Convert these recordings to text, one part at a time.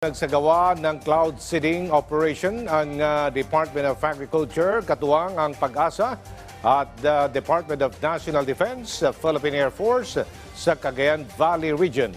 Nagsagawa ng cloud seeding operation ang uh, Department of Agriculture, katuwang ang pag-asa at the Department of National Defense, uh, Philippine Air Force sa Cagayan Valley Region.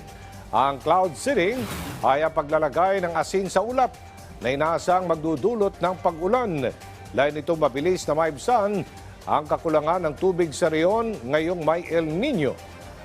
Ang cloud seeding ay ang paglalagay ng asin sa ulap na inaasang magdudulot ng pag-ulan. Lain itong mabilis na maibsan ang kakulangan ng tubig sa reyon ngayong may El Nino.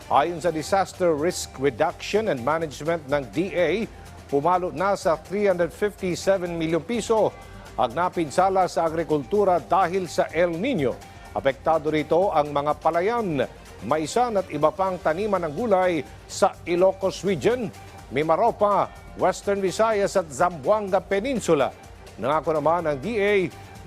Ayon sa Disaster Risk Reduction and Management ng DA, pumalo na sa 357 milyong piso ang napinsala sa agrikultura dahil sa El Nino. Apektado rito ang mga palayan, maisan at iba pang taniman ng gulay sa Ilocos Region, Mimaropa, Western Visayas at Zamboanga Peninsula. Nangako naman ng DA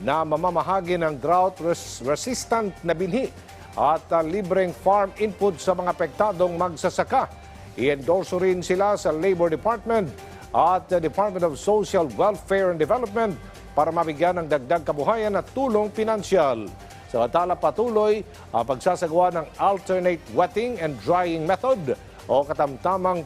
na mamamahagi ng drought-resistant na binhi at uh, libreng farm input sa mga apektadong magsasaka. I-endorso rin sila sa Labor Department at Department of Social Welfare and Development para mabigyan ng dagdag kabuhayan at tulong pinansyal. Sa katala patuloy ang pagsasagawa ng alternate wetting and drying method o katamtamang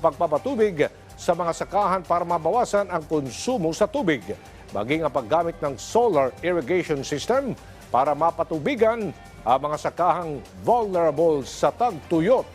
pagpapatubig sa mga sakahan para mabawasan ang konsumo sa tubig. Maging ang paggamit ng solar irrigation system para mapatubigan ang mga sakahang vulnerable sa tagtuyot.